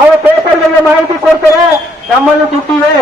ಅವರು ಪೇಪರ್ಗಳಿಗೆ ಮಾಹಿತಿ ಕೊಡ್ತಾರೆ, ನಮ್ಮಲ್ಲಿ ದುಡ್ಡಿವೆ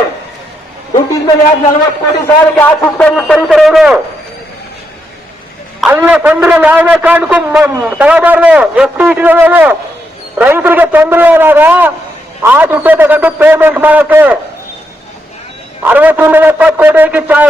ದುಡ್ಡಿದ ಯಾರು ನಲ್ವತ್ತು ಕೋಟಿ ಸಾಲಕ್ಕೆ ಪುಸ್ತಕ ಬರೀತಾರೆ ಅವರು. ಅಲ್ಲ, ತೊಂದರೆ ಯಾವುದೇ ಕಾರಣಕ್ಕೂ ತಗೋಬಾರ್ದು. ಎಷ್ಟು ಇಟ್ಟಿರೋದು ರೈತರಿಗೆ ತೊಂದರೆ ಆದಾಗ ಆ ದುಡ್ಡು ತಗೊಂಡು ಪೇಮೆಂಟ್ ಮಾಡಕ್ಕೆ. ಅರವತ್ತರಿಂದ ಎಪ್ಪತ್ತು ಕೋಟಿ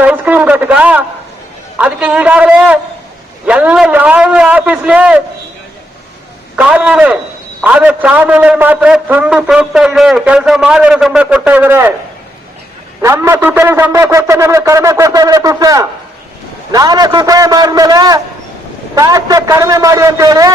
ಐಸ್ ಕ್ರೀಮ್ ಘಟಕ. ಅದಕ್ಕೆ ಈಗಾಗಲೇ ಎಲ್ಲ ಯಾವ ಆಫೀಸ್ಲಿ ಆದ್ರೆ ಮಾತ್ರ ತುಂಬಿ ಹೋಗ್ತಾ ಇದೆ. ಕೆಲಸ ಮಾಡಿದ್ರೆ ಸಂಬಳ ಕೊಡ್ತಾ ಇದಾರೆ ನಮ್ಮ ದುಡ್ಡಲ್ಲಿ ಸಂಬಳ ಕೊಡ್ತಾ ನಮ್ಗೆ ಕಡಿಮೆ ಕೊಡ್ತಾ ಇದ್ರೆ ದುಡ್ಡ. ನಾನೇ ರೂಪಾಯಿ ಮಾಡಿದ್ಮೇಲೆ ಟ್ಯಾಕ್ಸ್ ಕಡಿಮೆ ಮಾಡಿ ಅಂತ ಹೇಳಿ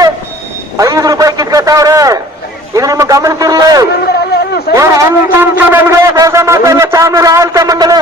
ಐದು ರೂಪಾಯಿ ಕಿತ್ಕೊತಾವ್ರೆ ಇದು ನಿಮ್ಮ ಗಮನಿಸಿರ್ಲಿ ಇಂಚಿಂಚು ನಮಗೆ ಕೆಲಸ ಮಾಡ್ತಾರೆ ಚಾನಲ್ ಆಡಳಿತ ಮಂಡಳಿ.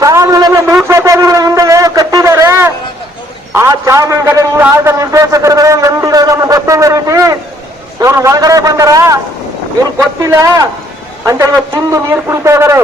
ಚಾನಲ್ ಮೂರು ಸಾವಿರ ಹಿಂದೆ ಕಟ್ಟಿದ್ದಾರೆ. ಆ ಚಾಮುಂಡನ ಈ ಆದ ನಿರ್ದೇಶಕರುಗಳು ನಂಬಿರೋ ನಮ್ಗೆ ಗೊತ್ತಿಲ್ಲ ರೀತಿ ಇವ್ರು ಒಳಗಡೆ ಬಂದರ? ಇವ್ರು ಗೊತ್ತಿಲ್ಲ? ಅಂತ ತಿಂದು ನೀರು ಕುಡಿತಾ ಇದಾರೆ.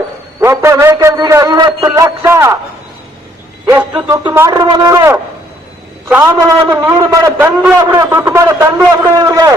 ಒಬ್ಬ ವೇಕೆನ್ಸಿಗೆ ಐವತ್ತು ಲಕ್ಷ. ಎಷ್ಟು ದುಡ್ಡು ಮಾಡಿರ್ಬೋದು ಇವರು? ಸಾಮಾನು ನೀರು ಮಾಡೋ ತಂದು ಆಗ್ಬಿಡು, ದುಡ್ಡು ಮಾಡೋ ತಂದು ಆಗ್ಬಿಡು ಇವ್ರಿಗೆ.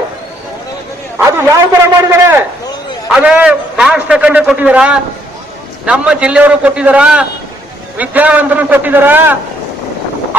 ಅದು ಯಾವ ತರ ಮಾಡಿದ್ದಾರೆ ಅದು ಮಾರ್ಕ್ಸ್ ತಗೊಂಡೆ ಕೊಟ್ಟಿದಾರ? ನಮ್ಮ ಜಿಲ್ಲೆಯವರು ಕೊಟ್ಟಿದಾರ? ವಿದ್ಯಾವಂತರು ಕೊಟ್ಟಿದಾರ?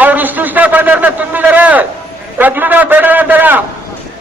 ಅವ್ರು ಇಷ್ಟಿಷ್ಟ ಇಷ್ಟ ಬಂದವ್ರನ್ನ ತುಂಬಿದಾರೆ. ಪ್ರತಿದಿನ ಬೇಡ ಅಂತಾರ.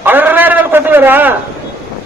ಅವ್ರ ಮೇಲೆ ಕೊಟ್ಟಿದಾರ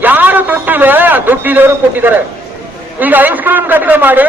ಯಾರು ದುಡ್ಡಿದೆ ದುಡ್ಡಿದವರು ಕೊಟ್ಟಿದ್ದಾರೆ. ಈಗ ಐಸ್ ಕ್ರೀಮ್ ಕಟ್ಟಿಗೆ ಮಾಡಿ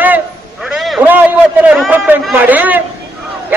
ನೂರ ಐವತ್ತರ ರಿಕ್ರೂಟ್ಮೆಂಟ್ ಮಾಡಿ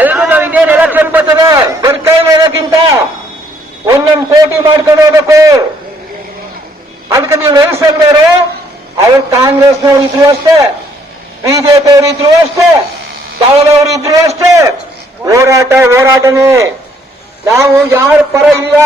ಎಲ್ಲರೂ ಇನ್ನೇನು ಎಲೆಕ್ಷನ್ ಬರ್ತದೆ ಬರ್ಕೈ ಮೇಲಕ್ಕಿಂತ ಒಂದೊಂದು ಕೋಟಿ ಮಾಡ್ಕೊಂಡು ಹೋಗ್ಬೇಕು. ಅದಕ್ಕೆ ನೀವು ವಯಸ್ಸಂದವರು ಅವ್ರು ಕಾಂಗ್ರೆಸ್ನವ್ರು ಇದ್ರು ಅಷ್ಟೇ, ಬಿಜೆಪಿ ಅವರು ಇದ್ರು ಅಷ್ಟೇ ಅವರು ಇದ್ರು ಅಷ್ಟೇ. ಹೋರಾಟ, ಹೋರಾಟನೇ. ನಾವು ಯಾರ ಪರ ಇಲ್ಲ.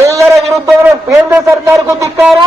ಎಲ್ಲರ ವಿರುದ್ಧವರು ಕೇಂದ್ರ ಸರ್ಕಾರಕ್ಕೂ ಧಿಕ್ಕಾರ,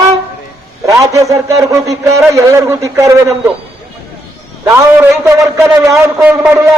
ರಾಜ್ಯ ಸರ್ಕಾರಕ್ಕೂ ಧಿಕ್ಕಾರ, ಎಲ್ಲರಿಗೂ ಧಿಕ್ಕಾರವೇ ನಮ್ದು. ನಾವು ರೈತ ವರ್ಗನ ಯಾವ್ದು ಇದು ಮಾಡಿಲ್ಲ?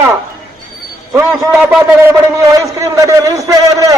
ಸುಳ್ಳು ಸುಳ್ಳು ಅಪಾತಗಳು ಮಾಡಿ ನೀವು ಐಸ್ ಕ್ರೀಮ್ ನಡೆಯ ನಿಲ್ಲಿಸಬೇಕಾದ್ರೆ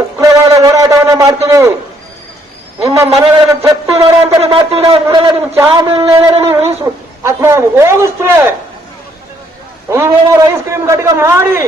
ಉಗ್ರವಾದ ಹೋರಾಟವನ್ನ ಮಾಡ್ತೀವಿ. ನಿಮ್ಮ ಮನೆಗಳನ್ನು ಜಪ್ತಿ ಮಾಡೋ ಅಂತಾನೆ ಮಾಡ್ತೀವಿ ನಾವು. ಬಿಡಲ್ಲ ನಿಮ್ ಚಾಮುಂಡೇಶ್ವರಿ ನೀವು ಇಳಿಸು ಅಥವಾ ಹೋಗಿಸ್ತೇವೆ. ನೀವೇನಾದ್ರು ಐಸ್ ಕ್ರೀಮ್ ಘಟಕ ಮಾಡಿ,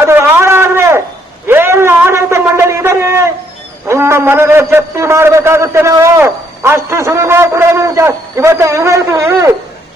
ಅದು ಹಾಳಾದ್ರೆ ಇದ್ದಾರೆ ನಿಮ್ಮ ಮನೆಗಳ ಜಪ್ತಿ ಮಾಡಬೇಕಾಗುತ್ತೆ ನಾವು. ಅಷ್ಟು ಸುಲಭ ಕೂಡ ಇವತ್ತು ಹೇಳ್ತೀವಿ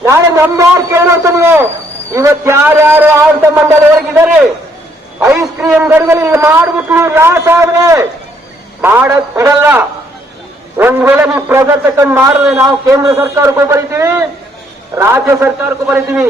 ನಾಳೆ ನಮ್ಮವ್ರು ಕೇಳುವಂತ ನೀವು ಇವತ್ತು ಯಾರ್ಯಾರು ಆಡಳಿತ ಮಂಡಳಿ ಹೊರಗಿದ್ದಾರೆ ಐಸ್ ಕ್ರೀಮ್ ಗಡಿಗಳಲ್ಲಿ ಮಾಡಿಬಿಟ್ಟು ಲಾಸ್ ಆದ್ರೆ ಮಾಡಕ್ ಬಿಡಲ್ಲ. ಒಂದ್ ವೇಳೆ ನೀವು ಪ್ರದರ್ಶಕನ್ ಮಾಡಿದ್ರೆ ನಾವು ಕೇಂದ್ರ ಸರ್ಕಾರಕ್ಕೂ ಬರೀತೀವಿ, ರಾಜ್ಯ ಸರ್ಕಾರಕ್ಕೂ ಬರೀತೀವಿ.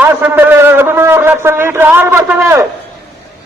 ಆ ಸಂದರ್ಭದಲ್ಲಿ ಹದಿಮೂರು ಲಕ್ಷ ಲೀಟರ್ ಹಾಲು ಬರ್ತದೆ.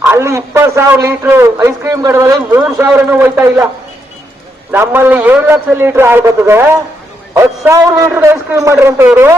ಅಲ್ಲಿ ಇಪ್ಪತ್ತು ಸಾವಿರ ಲೀಟರ್ ಐಸ್ ಕ್ರೀಮ್ ಗಡದಲ್ಲಿ ಮೂರು ಸಾವಿರನೂ ಹೋಯ್ತಾ ಇಲ್ಲ. ನಮ್ಮಲ್ಲಿ ಏಳು ಲಕ್ಷ ಲೀಟರ್ ಹಾಲು ಬರ್ತದೆ. ಹತ್ತು ಸಾವಿರ ಲೀಟರ್ ಐಸ್ ಕ್ರೀಮ್ ಮಾಡಿರಂತ ಇವರು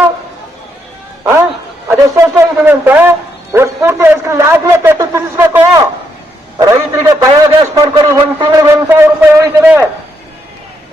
ಅದೆಷ್ಟೆಷ್ಟಾಗಿದೆ ಅಂತೆ ಒಟ್ಟು ಪೂರ್ತಿ ಐಸ್ ಕ್ರೀಮ್ ಯಾಕೆ ಪೆಟ್ಟು ತಿನ್ನಿಸ್ಬೇಕು? ರೈತರಿಗೆ ಬಯೋಗ್ಯಾಸ್ ಮಾಡ್ಕೊಡಿ ಒಂದ್ ತಿಂಗಳಿಗೆ ಒಂದ್ ಸಾವಿರ ರೂಪಾಯಿ ಹೋಯ್ತದೆ.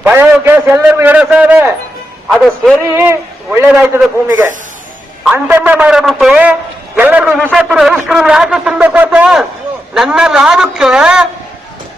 ಬಯೋಗ್ಯಾಸ್ ಎಲ್ಲರಿಗೂ ಎರಡು ಸಾವಿರ ಅದು ಸರಿ, ಒಳ್ಳೇದಾಯ್ತದೆ ಭೂಮಿಗೆ. ಅಂತಂದ ಮಾಡಬಿಟ್ಟು ಎಲ್ಲರಿಗೂ ವಿಷ ಐಸ್ ಕ್ರೀಮ್ ಯಾಕೆ ತಿನ್ಬೇಕು ಅಂತ? ನನ್ನ ಲಾಭಕ್ಕೆ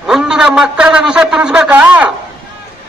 ಮುಂದಿನ ಮಕ್ಕಳ ವಿಷ ತಿನ್ಸ್ಬೇಕಾ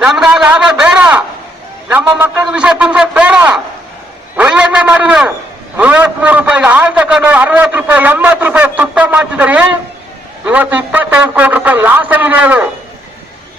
ನಮ್ಗ ಆ ಲಾಭ ಬೇಡ. ನಮ್ಮ ಮಕ್ಕಳ ವಿಷ ತಿನ್ಸಕ್ ಬೇಡ. ಒಳ್ಳೆಣ್ಣೆ ಮಾಡಿದ್ರು ಮೂವತ್ಮೂರು ರೂಪಾಯಿಗೆ ಹಾಲು ತಗೊಂಡು ಅರವತ್ತು ರೂಪಾಯಿ, ಎಂಬತ್ತು ರೂಪಾಯಿ ತುಪ್ಪ ಮಾಡ್ತಿದ್ರಿ ಇವತ್ತು ಇಪ್ಪತ್ತೈದು ಕೋಟಿ ರೂಪಾಯಿ ಲಾಸ್ ಆಗಿದೆ ಅದು.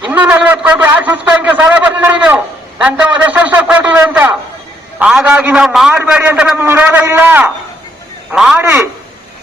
ಇನ್ನೂ ನಲ್ವತ್ತು ಕೋಟಿ ಆಕ್ಸಿಸ್ ಬ್ಯಾಂಕ್ಗೆ ಸಾಲ ಬರ್ತಿದ್ರಿ ನೀವು ನಂತ ಅದೆಷ್ಟೆಷ್ಟು ಕೋಟಿ ಇದೆ ಅಂತ. ಹಾಗಾಗಿ ನಾವು ಮಾಡಬೇಡಿ ಅಂತ ನಮ್ಗೆ ವಿರೋಧ ಇಲ್ಲ. ಮಾಡಿ.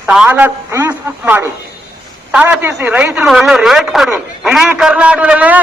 ಸಾಲ ತೀಸ್ಬಿಟ್ಟು ಮಾಡಿ. ಸಾಲ ತೀರಿಸಿ ರೈತರಿಗೆ ಒಳ್ಳೆ ರೇಟ್ ಕೊಡಿ. ಇಡೀ ಕರ್ನಾಟಕದಲ್ಲಿ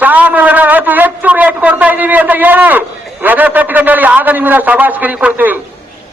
ಚಾಮುಂಡನ ಅತಿ ಹೆಚ್ಚು ರೇಟ್ ಕೊಡ್ತಾ ಇದೀವಿ ಅಂತ ಹೇಳಿ ಎದೆ ತಟ್ಕೊಂಡಲ್ಲಿ ಆಗ ನಿಮ್ಮನ್ನ ಸಭಾಷ್ ಕೊಡ್ತೀವಿ.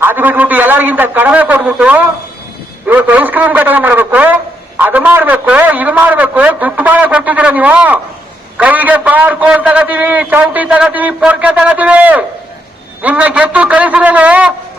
ಅದು ಬಿಟ್ಬಿಟ್ಟು ಎಲ್ಲರಿಗಿಂತ ಕಡಿಮೆ ಕೊಟ್ಬಿಟ್ಟು ಇವತ್ತು ಐಸ್ ಕ್ರೀಮ್ ಘಟನೆ ಮಾಡಬೇಕು, ಅದು ಮಾಡಬೇಕು, ಇದು ಮಾಡಬೇಕು, ದುಡ್ಡು ಮಾಡ ಕೊಟ್ಟಿದ್ದೀರ ನೀವು? ಕೈಗೆ ಬಾರ್ಕೋಲ್ ತಗೋತೀವಿ, ಚೌಟಿ ತಗೋತೀವಿ, ಪೊರ್ಕೆ ತಗೋತೀವಿ. ನಿಮ್ಮ ಗೆದ್ದು ಕಳಿಸಿದ್ರೆ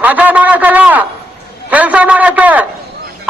ಮಜಾ ಮಾಡಕ್ಕಲ್ಲ ಕೆಲಸ ಮಾಡಕ್ಕೆ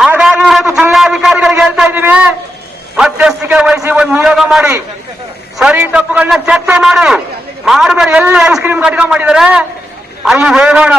ಹಾಗಾಗಿ ಇವತ್ತು ಜಿಲ್ಲಾಧಿಕಾರಿಗಳಿಗೆ ಹೇಳ್ತಾ ಇದ್ದೀವಿ ಮಧ್ಯಸ್ಥಿಕೆ ವಹಿಸಿ ಒಂದು ನಿಯೋಗ ಮಾಡಿ. ಸರಿ ತಪ್ಪುಗಳನ್ನ ಚರ್ಚೆ ಮಾಡಿ. ಮಾಡಬೇಡಿ ಎಲ್ಲಿ ಐಸ್ ಕ್ರೀಮ್ ಘಟಕ ಮಾಡಿದರೆ ಅಲ್ಲಿ ಹೋಗೋಣ.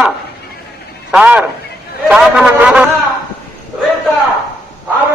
ಸರ್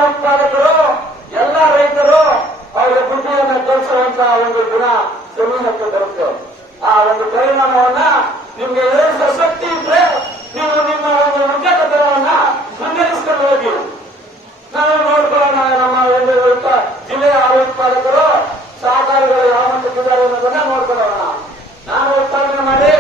ಉತ್ಪಾದಕರು ಎಲ್ಲ ರೈತರು ಅವರ ಬುದ್ಧಿಯನ್ನು ತೋರಿಸುವಂತ ಒಂದು ಗುಣ ಸಮೂಹಕ್ಕೆ ಬರುತ್ತೆ. ಆ ಒಂದು ಪರಿಣಾಮವನ್ನ ನಿಮ್ಗೆ ಎದುರಿಸುವ ಶಕ್ತಿ ಇದ್ರೆ ನೀವು ನಿಮ್ಮ ಒಂದು ಉದ್ಯೋಗತನವನ್ನ ಮುನ್ನಡೆಸ್ಕೊಂಡು ಹೋಗಿ ನಾವು ನೋಡ್ಕೊಳ್ಳೋಣ ನಮ್ಮ ಒಂದು ಉತ್ಪ- ಜಿಲ್ಲೆಯ ಹಾಲು ಉತ್ಪಾದಕರು ಸಹಕಾರಿಗಳು ಯಾವ ಮಟ್ಟಕ್ಕಿದ್ದಾರೆ ಅನ್ನೋದನ್ನ ನೋಡ್ಕೊಳ್ಳೋಣ ನಾನು ಉತ್ಪಾದನೆ ಮಾಡಿ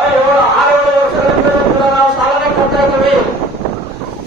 ಅಯ್ಯೋ ಆರೇಳು ವರ್ಷಗಳಿಂದ ಕೂಡ ನಾವು ಸಾಲನೆ ಕಟ್ತಾ ಇದ್ದೀವಿ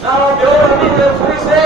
ನಾವು ದೇವರು ಅಡಿಗೆ ಸುರಿಸಿ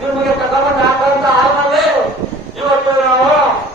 ನಿಮಗೆ ತಗೊಂಡು ಹಾಕಂತ ಹಾಲಿನಲ್ಲಿ ಇವತ್ತು ನಾವು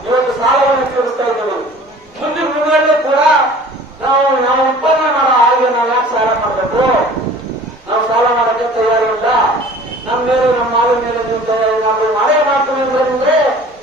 ಇವತ್ತು ಸಾಲವನ್ನು ತೀರಿಸ್ತಾ ಇದ್ದೀವಿ ಮುಂದಿನ ದಿನಗಳಲ್ಲಿ ಕೂಡ ನಾವು ನಾವು ಉತ್ಪಾದನೆ ಮಾಡೋ ಹಾಗೆ ನಾವು ಯಾಕೆ ಸಾಲ ಮಾಡಬೇಕು ನಾವು ಸಾಲ ಮಾಡಕ್ಕೆ ತಯಾರಿಲ್ಲ ನಮ್ಮ ಮೇಲೆ ನಮ್ಮ ಮಾಲ ಮೇಲೆ ನೀವು ತಯಾರಿ ನಾವು ಮಳೆ ಮಾಡ್ತೀವಿ ಅಂತಂದ್ರೆ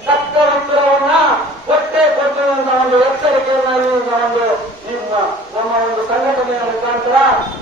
ತಕ್ಕ ಉತ್ತರವನ್ನ ಕೊಟ್ಟೆ ಕೊಡ್ತೀವಿ ಅಂತ ಒಂದು ಎಚ್ಚರಿಕೆಯನ್ನ ಈ ಒಂದು ನಿಮ್ಮ ನಮ್ಮ ಒಂದು ಸಂಘಟನೆಯ ಮುಖಾಂತರ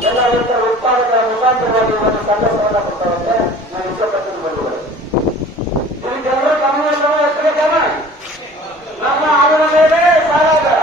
ಎಲ್ಲ ರೈತರ ಉತ್ಪಾದಕರ ಮುಖಾಂತರವಾಗಿ ಒಂದು ಸಂದೇಶವನ್ನ ಕೊಡ್ತಾರಂತೆ ನಾನು ಇಷ್ಟಪಟ್ಟು ಬಂದಿದ್ದಾರೆ ಇದಕ್ಕೆಲ್ಲರೂ ಗಮನ ಎಷ್ಟೇ ಜನ ನಮ್ಮ ಹಾಲಿನ ಮೇಲೆ ಸಾಲ ಬೇಡ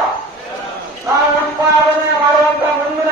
ನಾವು ಉತ್ಪಾದನೆ ಮಾಡುವಂತ ಮುಂದಿನ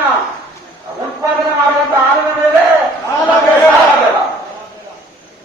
ಉತ್ಪಾದನೆ ಮಾಡುವಂತ ಹಾಲಿನ ಮೇಲೆ ಸಾಲ ಬೇಡ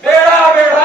ಬೇಡ ಬೇಡ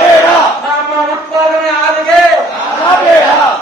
ಬೇಡ ನಮ್ಮ ಉತ್ಪಾದನೆ ಹಾಲಿಗೆ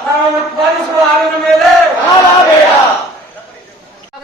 ನಾವು ಉತ್ಪಾದಿಸುವ ಹಾಲಿನ ಮೇಲೆ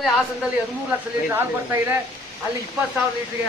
ಈಗಾಗಲೇ ಹಾಸನದಲ್ಲಿ ಹದಿಮೂರು ಲಕ್ಷ ಲೀಟರ್ ಹಾಲು ಬರ್ತಾ ಇದೆ ಅಲ್ಲಿ ಇಪ್ಪತ್ತು ಸಾವಿರ ಲೀಟರ್ಗೆ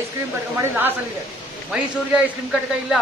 ಐಸ್ ಕ್ರೀಮ್ ಘಟಕ ಮಾಡಿ ಲಾಸ್ ಅಲ್ಲಿದೆ. ಮೈಸೂರಿಗೆ ಐಸ್ ಕ್ರೀಮ್ ಘಟಕ ಇಲ್ಲ.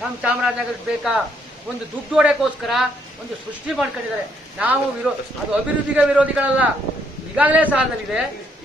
ನಮ್ಮ ಚಾಮರಾಜನಗರಕ್ಕೆ ಬೇಕಾ? ಒಂದು ದುಡ್ಡು ಹೊಡೆಯೋಕ್ಕೋಸ್ಕರ ಒಂದು ಸೃಷ್ಟಿ ಮಾಡ್ಕೊಂಡಿದ್ದಾರೆ. ನಾವು ವಿರೋ, ಅದು ಅಭಿವೃದ್ಧಿಗೆ ವಿರೋಧಿಗಳಲ್ಲ. ಈಗಾಗಲೇ ಸಾಲದಲ್ಲಿದೆ.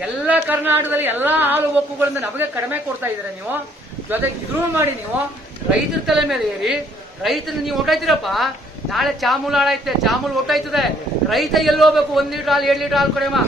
ಎಲ್ಲ ಕರ್ನಾಟಕದಲ್ಲಿ ಎಲ್ಲ ಹಾಲು ಒಪ್ಪುಗಳಿಂದ ನಮಗೆ ಕಡಿಮೆ ಕೊಡ್ತಾ ಇದ್ದೀರ ನೀವು? ಜೊತೆಗೆ ಇದ್ರೂ ಮಾಡಿ ನೀವು. ರೈತರ ತಲೆ ಮೇಲೆ ಏರಿ. ರೈತರು ನೀವು ಹೊಟ್ಟೈತಿರಪ್ಪ ನಾಳೆ ಚಾಮೂಲ್ ಹಾಳೈತೆ ಚಾಮೂಲ್ ಹೊಟ್ಟೈತದೆ ರೈತ ಎಲ್ಲಿ ಹೋಗ್ಬೇಕು? ಒಂದ್ ಲೀಟರ್ ಹಾಲು ಎರಡು ಲೀಟರ್ ಹಾಲು ಕೊಡಮ್ಮ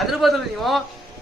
ಅದ್ರ ಬದಲು ನೀವು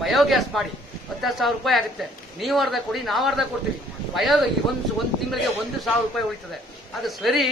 ಬಯೋಗ್ಯಾಸ್ ಮಾಡಿ. ಹತ್ತತ್ತು ಸಾವಿರ ರೂಪಾಯಿ ಆಗುತ್ತೆ. ನೀವು ಅರ್ಧ ಕೊಡಿ, ನಾವು ಅರ್ಧ ಕೊಡ್ತೀವಿ. ಭಯ ಒಂದು ಒಂದು ತಿಂಗಳಿಗೆ ಒಂದು ಸಾವಿರ ರೂಪಾಯಿ ಉಳಿತದೆ. ಅದು ಸರಿ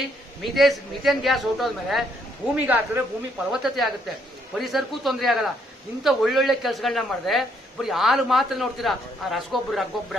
ಮಿಥೇಸ್ ಮಿಥೇನ್ ಗ್ಯಾಸ್ ಹೊಟ್ಟೋದ್ಮೇಲೆ ಭೂಮಿಗೆ ಹಾಕಿದ್ರೆ ಭೂಮಿ ಫಲವತ್ತತೆ ಆಗುತ್ತೆ. ಪರಿಸರಕ್ಕೂ ತೊಂದರೆ ಆಗಲ್ಲ. ಇಂಥ ಒಳ್ಳೊಳ್ಳೆ ಕೆಲಸಗಳನ್ನ ಮಾಡಿದೆ ಬರೀ ಹಾಲು ಮಾತ್ರ ನೋಡ್ತೀರಾ? ಆ ರಸಗೊಬ್ಬರ ಗೊಬ್ಬರ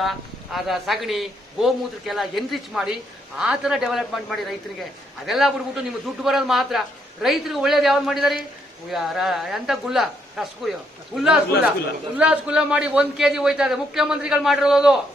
ಅದ ಸಗಣಿ ಗೋಮೂತ್ರಕ್ಕೆಲ್ಲ ಎನ್ರಿಚ್ ಮಾಡಿ ಆ ಥರ ಡೆವಲಪ್ಮೆಂಟ್ ಮಾಡಿ ರೈತರಿಗೆ ಅದೆಲ್ಲ ಬಿಟ್ಬಿಟ್ಟು ನಿಮ್ಗೆ ದುಡ್ಡು ಬರೋದು ಮಾತ್ರ. ರೈತರಿಗೆ ಒಳ್ಳೇದು ಯಾವ್ದು ಮಾಡಿದಾರೆ? ಎಂತ ಗುಲ್ಲ? ರಸಗು ಉಲ್ಲಾಸ್ ಗುಲ್ಲ. ಉಲ್ಲಾಸ್ ಗುಲ್ಲ. ಮಾಡಿ ಒಂದ್ ಕೆಜಿ ಹೋಯ್ತಾ ಇದೆ. ಮುಖ್ಯಮಂತ್ರಿಗಳು ಮಾಡಿರೋದು.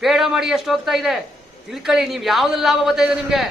ಪೇಡ ಮಾಡಿ ಎಷ್ಟು ಹೋಗ್ತಾ ಇದೆ? ತಿಳ್ಕೊಳ್ಳಿ ನೀವು ಯಾವ್ದು ಲಾಭ ಬರ್ತಾ ಇದೆ ನಿಮ್ಗೆ?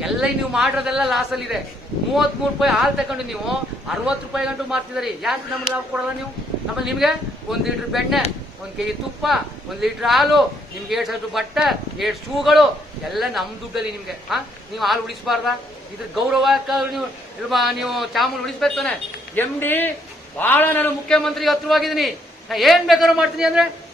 ಎಲ್ಲ ನೀವು ಮಾಡಿರೋದೆಲ್ಲ ಲಾಸ್ ಅಲ್ಲಿ ಇದೆ ಮೂವತ್ ಮೂರು ರೂಪಾಯಿ ಹಾಲು ತಗೊಂಡು ನೀವು ಅರವತ್ತು ರೂಪಾಯಿ ಗಂಟು ಮಾರ್ತಿದ್ದೀರಿ. ಯಾಕೆ ನಮ್ಗೆ ಲಾಭ ಕೊಡಲ್ಲ ನೀವು? ನಮ್ಮಲ್ಲಿ ನಿಮ್ಗೆ ಒಂದ್ ಲೀಟರ್ ಬೆಣ್ಣೆ, ಒಂದ್ ಕೆಜಿ ತುಪ್ಪ, ಒಂದ್ ಲೀಟರ್ ಹಾಲು, ನಿಮ್ಗೆ ಎರಡು ಸಾವಿರ ಬಟ್ಟೆ, ಎರಡು ಶೂಗಳು, ಎಲ್ಲ ನಮ್ ದುಡ್ಡಲ್ಲಿ ನಿಮ್ಗೆ. ಹಾ? ನೀವು ಹಾಲು ಉಳಿಸಬಾರ್ದ? ಇದ್ರ ಗೌರವ ನೀವು ಇಲ್ವಾ ನೀವು ಚಾಮೂಲ್ ಉಳಿಸ್ಬೇಕು ತಾನೆ. ಎಂ ಡಿ ಬಹಳ ನಾನು ಮುಖ್ಯಮಂತ್ರಿಗೆ ಹತ್ರವಾಗಿದ್ದೀನಿ. ನಾ ಏನ್ ಬೇಕಾದ್ರೂ ಮಾಡ್ತೀನಿ ಅಂದ್ರೆ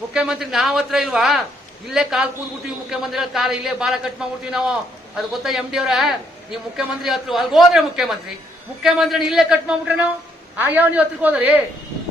ಮುಖ್ಯಮಂತ್ರಿ ನಾವ್ ಹತ್ರ ಇಲ್ವಾ? ಇಲ್ಲೇ ಕಾಲ್ ಕೂದ್ಬಿಡ್ತೀವಿ ಮುಖ್ಯಮಂತ್ರಿಗಳ ಕಾಲ, ಇಲ್ಲೇ ಬಾಲ ಕಟ್ ಮಾಡ್ಬಿಡ್ತೀವಿ ನಾವು. ಅದು ಗೊತ್ತಾ ಎಂ ಡಿ ಅವರೇ? ನೀವು ಮುಖ್ಯಮಂತ್ರಿ ಹತ್ರ ಅಲ್ಲಿಗೆ ಹೋದ್ರೆ ಮುಖ್ಯಮಂತ್ರಿ. ಮುಖ್ಯಮಂತ್ರಿ ಇಲ್ಲೇ ಕಟ್ ಮಾಡ್ಬಿಟ್ರೆ ನಾವು? ಆಗ್ಯಾವ ನೀವು ಹತ್ರಕ್ಕೆ ಹೋದ್ರಿ?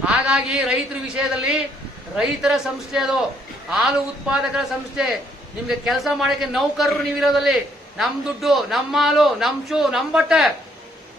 ಹಾಗಾಗಿ ರೈತರ ವಿಷಯದಲ್ಲಿ ರೈತರ ಸಂಸ್ಥೆ ಅದು. ಹಾಲು ಉತ್ಪಾದಕರ ಸಂಸ್ಥೆ. ನಿಮ್ಗೆ ಕೆಲಸ ಮಾಡಕ್ಕೆ ನೌಕರರು ನೀವಿರೋದಲ್ಲಿ ನಮ್ ದುಡ್ಡು ನಮ್ಮ ಹಾಲು, ನಮ್ ಶೂ, ನಮ್ ಬಟ್ಟೆ.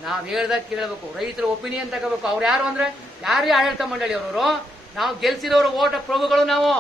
ನಾವ್ ಹೇಳ್ದಾಗ ಕೇಳಬೇಕು, ರೈತರ ಒಪಿನಿಯನ್ ತಗೋಬೇಕು. ಅವ್ರು ಯಾರು ಅಂದ್ರೆ ಯಾರೇ ಆಡಳಿತ ಮಂಡಳಿ ಅವರು ನಾವು ಗೆಲ್ಸಿರೋರು ಓಟ ಪ್ರಭುಗಳು ನಾವು.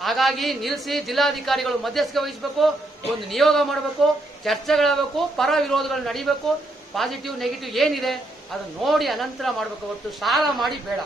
ಹಾಗಾಗಿ ನಿಲ್ಲಿಸಿ ಜಿಲ್ಲಾಧಿಕಾರಿಗಳು ಮಧ್ಯಸ್ಥಿಕೆ ವಹಿಸಬೇಕು, ಒಂದು ನಿಯೋಗ ಮಾಡಬೇಕು, ಚರ್ಚೆಗಳಾಗಬೇಕು ಪರ ವಿರೋಧಗಳು ನಡೀಬೇಕು, ಪಾಸಿಟಿವ್, ನೆಗೆಟಿವ್ ಏನಿದೆ ಅದು ನೋಡಿ ಅನಂತರ ಮಾಡಬೇಕು. ಹೊರತು ಸಾಲ ಮಾಡಿ ಬೇಡ.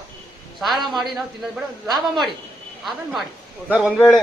ಸಾಲ ಮಾಡಿ ನಾವು ತಿನ್ನೋದು ಬೇಡ, ಲಾಭ ಮಾಡಿ. ಆಮೇಲೆ ಮಾಡಿ. ಸರ್, ಒಂದ್ ವೇಳೆ